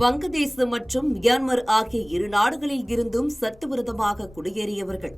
வங்கதேசம் மற்றும் மியான்மர் ஆகிய இரு நாடுகளில் இருந்தும் சட்டவிரோதமாக குடியேறியவர்கள்.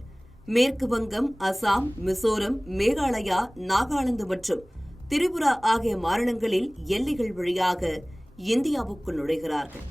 மேற்கு வங்கம் அசாம் மிசோரம் மேகாலயா நாகாலாந்து மற்றும் திரிபுரா ஆகிய மாநிலங்களில் எல்லைகள் வழியாக இந்தியாவுக்குள் நுழைகிறார்கள்.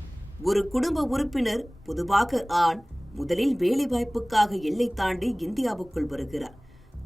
ஒரு குடும்ப உறுப்பினர் பொதுவாக ஆண் முதலில் வேலைவாய்ப்புக்காக எல்லை தாண்டி இந்தியாவுக்குள் வருகிறார்.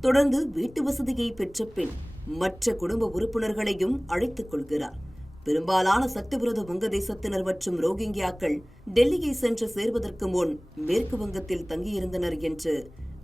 தொடர்ந்து வீட்டு வசதியை பெற்ற பின் மற்ற குடும்ப உறுப்பினர்களையும் அழைத்துக் கொள்கிறார். பெரும்பாலான சட்டவிரோத வங்கதேசத்தினர் மற்றும் ரோஹிங்கியாக்கள் டெல்லியை சென்று சேர்வதற்கு முன் மேற்கு வங்கத்தில் தங்கியிருந்தனர் என்று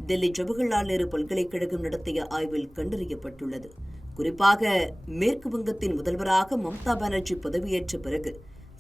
டெல்லி ஜவஹர்லால் நேரு பல்கலைக்கழகம் நடத்திய ஆய்வில் கண்டறியப்பட்டுள்ளது. குறிப்பாக மேற்கு வங்கத்தின் முதல்வராக மம்தா பானர்ஜி பதவியேற்ற பிறகு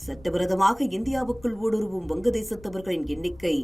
சட்டவிரோதமாக இந்தியாவுக்குள் ஊடுருவும் வங்கதேசத்தவர்களின் எண்ணிக்கை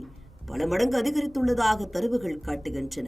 பல மடங்கு அதிகரித்துள்ளதாக தரவுகள் காட்டுகின்றன.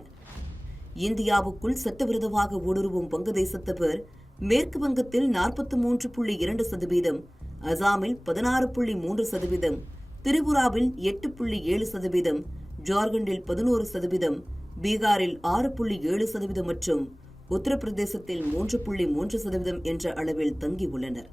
இந்தியாவுக்குள் சட்டவிரோதமாக ஊடுருவும் வங்கதேசத்தவர் மேற்கு வங்கத்தில் நாற்பத்தி மூன்று புள்ளி இரண்டு சதவீதம் அசாமில் பதினாறு புள்ளி மூன்று சதவீதம் திரிபுராவில் எட்டு புள்ளி ஏழு சதவீதம் ஜார்க்கண்டில் பதினோரு சதவீதம் பீகாரில் ஆறு புள்ளி ஏழு சதவீதம் மற்றும் உத்தரப்பிரதேசத்தில் மூன்று புள்ளி மூன்று சதவீதம் என்ற அளவில் தங்கியுள்ளனர்.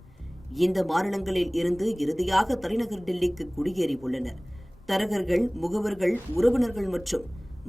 இந்த மாநிலங்களில் இருந்து இறுதியாக தலைநகர் டெல்லிக்கு குடியேறி உள்ளனர் தரகர்கள் முகவர்கள் உறவினர்கள் மற்றும்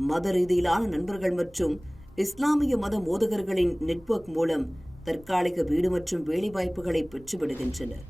மத ரீதியிலான நண்பர்கள் மற்றும் இஸ்லாமிய மத மோதகர்களின் நெட்வொர்க் மூலம் தற்காலிக வீடு மற்றும் வேலைவாய்ப்புகளை பெற்றுவிடுகின்றனர்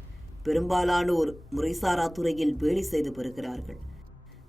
பெரும்பாலானோர் முறைசாரா துறையில் வேலை செய்து வருகிறார்கள்.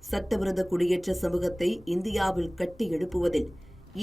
சட்டவிரோத குடியேற்ற சமூகத்தை இந்தியாவில் கட்டி எழுப்புவதில்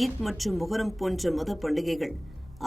ஈத் மற்றும் முகரம் போன்ற மத பண்டிகைகள்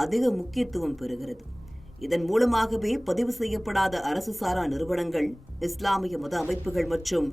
அதிக முக்கியத்துவம் பெறுகிறது. இதன் மூலமாகவே பதிவு செய்யப்படாத அரசு சாரா நிறுவனங்கள் இஸ்லாமிய மத அமைப்புகள் மற்றும்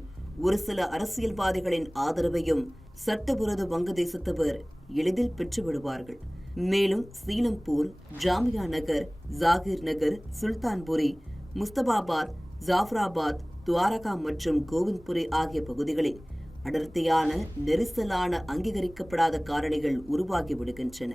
ஒரு சில அரசியல்வாதிகளின் ஆதரவையும் சட்டவிரோத வங்கதேசத்தவர் எளிதில் பெற்றுவிடுவார்கள். மேலும் சீலம்பூர் ஜாமியா நகர் ஜாகிர் நகர் சுல்தான்புரி முஸ்தபாபாத் ஜாஃபராபாத் துவாரகா மற்றும் கோவிந்த்புரி ஆகிய பகுதிகளில் அடர்த்தியான நெரிசலான அங்கீகரிக்கப்படாத காரணிகள் உருவாகி விடுகின்றன.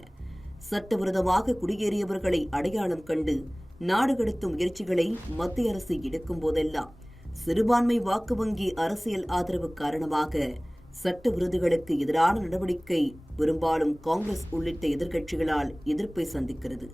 சட்டவிரோதமாக குடியேறியவர்களை அடையாளம் கண்டு நாடு கடத்தும் முயற்சிகளை மத்திய அரசு எடுக்கும் போதெல்லாம் சிறுபான்மை வாக்கு வங்கி அரசியல் ஆதரவு காரணமாக சட்ட விருதுகளுக்கு எதிரான நடவடிக்கை பெரும்பாலும் காங்கிரஸ் உள்ளிட்ட எதிர்க்கட்சிகளால் எதிர்ப்பை சந்திக்கிறது.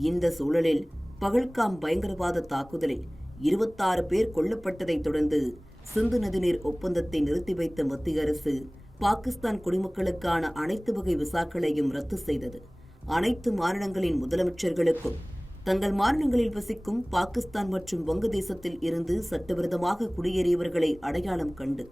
இந்த சூழலில் பகல்காம் பயங்கரவாத தாக்குதலில் இருபத்தாறு பேர் கொல்லப்பட்டதைத் தொடர்ந்து சிந்து நதிநீர் ஒப்பந்தத்தை நிறுத்தி வைத்த மத்திய அரசு பாகிஸ்தான் குடிமக்களுக்கான அனைத்து வகை விசாக்களையும் ரத்து செய்தது. அனைத்து மாநிலங்களின் முதலமைச்சர்களுக்கும் தங்கள் மாநிலங்களில் வசிக்கும் பாகிஸ்தான் மற்றும் வங்கதேசத்தில் இருந்து சட்டவிரோதமாக குடியேறியவர்களை அடையாளம் கண்டு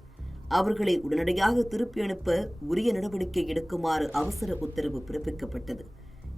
அவர்களை உடனடியாக திருப்பி அனுப்ப உரிய நடவடிக்கை எடுக்குமாறு அவசர உத்தரவு பிறப்பிக்கப்பட்டது.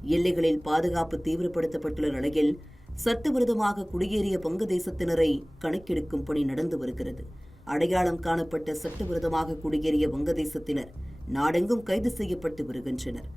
எல்லைகளில் பாதுகாப்பு தீவிரப்படுத்தப்பட்டுள்ள நிலையில் சட்டவிரோதமாக குடியேறிய வங்கதேசத்தினரை கணக்கெடுக்கும் பணி நடந்து வருகிறது. அடையாளம் காணப்பட்ட சட்டவிரோதமாக குடியேறிய வங்கதேசத்தினர் நாடெங்கும் கைது செய்யப்பட்டு வருகின்றனர்.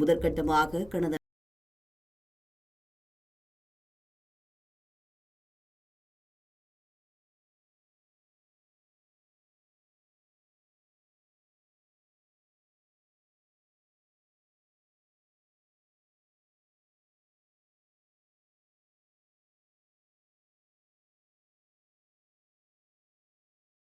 முதற்கட்டமாக கடந்த